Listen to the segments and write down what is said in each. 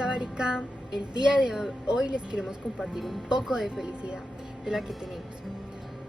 Ari, Sabarika. El día de hoy les queremos compartir un poco de felicidad de la que tenemos.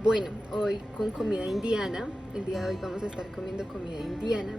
Bueno, hoy con comida indiana, el día de hoy vamos a estar comiendo comida indiana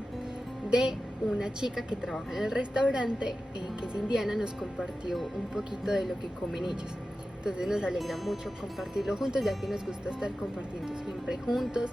de una chica que trabaja en el restaurante, eh, que es indiana, nos compartió un poquito de lo que comen ellos. Entonces nos alegra mucho compartirlo juntos, ya que nos gusta estar compartiendo siempre juntos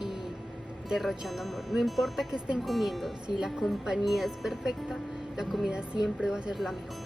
y derrochando amor. No importa que estén comiendo, si la compañía es perfecta, la comida siempre va a ser la mejor.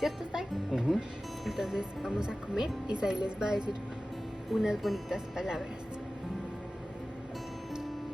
¿Cierto, Sai? อือฮึ Entonces vamos a comer y Sai les va a decir unas bonitas palabras.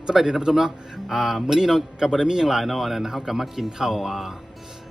สบายดีท่านผู้ชมเนาะอ่ามื้อนี้เนาะกับบารมีอย่างหลายเนาะอันนั้นนะเฮากลับมากินข้าวอ่า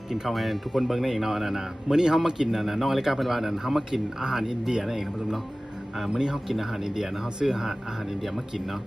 กินข้าวให้ทุกคนเบิ่งได้เองเนาะอันนั้นนะมื้อนี้เฮามากินอันนะน้องอลิกาเพิ่นว่าอันนั้นเฮามากินอาหารอินเดียนั่นเองท่านผู้ชมเนาะอ่ามื้อนี้เฮากินอาหารอินเดียนะเฮาซื้ออาหารอาหารอินเดียมากินเนาะ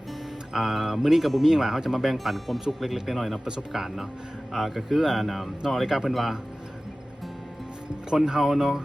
อ่ามื้อนี้กับบ่มีหยังหลายเฮาจะมาแบ่งปันความสุขเล็กๆน้อยๆเนาะประสบการณ์เนาะอ่าก็คืออันน่ะนองอลิกาเพิ่นว่า คนเฮาเนาะ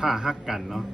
ถ้าฮักกันเนาะ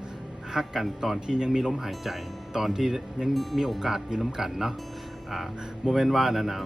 ฮักกันตอนที่ยังมีลมหายใจ ตอนที่ยังมีโอกาสอยู่น้ำกันเนาะอ่าโมเมนต์ว่านั่นะ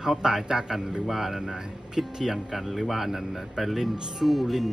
เฮาตายจากกันหรือว่านั่นะพิษเทียงกันหรือว่านั่นน่ะไปเล่นสู้ลิน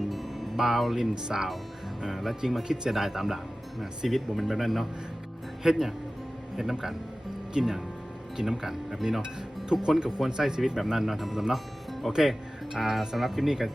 บาวลินสาวอ่าแล้วจริงมาคิดเสียดายตามหลังนะชีวิตบ่แมันแบบนั้นเนาะเฮ็ดหยังเฮ็ดน้ำกัน กินอย่างกินน้ำกันแบบนี้เนาะทุกคนก็ควรใช้ชีวิตแบบนั้นเนาะท่านผู้ชมเนาะโอเคอ่าสำหรับคลิปนี้ก็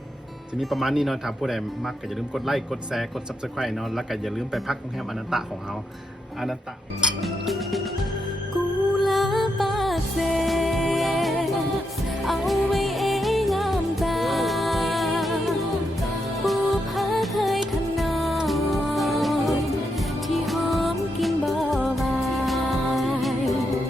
จะมีประมาณนี้เนาะถ้าผู้ใดมักก็อย่าลืมกดไลค์กดแชร์กด subscribe เนาะแล้วก็อย่าลืมไปพักโรงแรมอนันตะของเราอนันตะ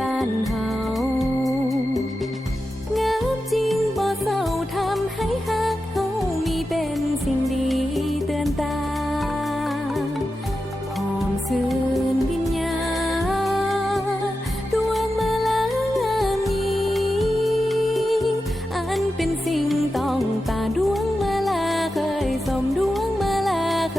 บ้านเฮา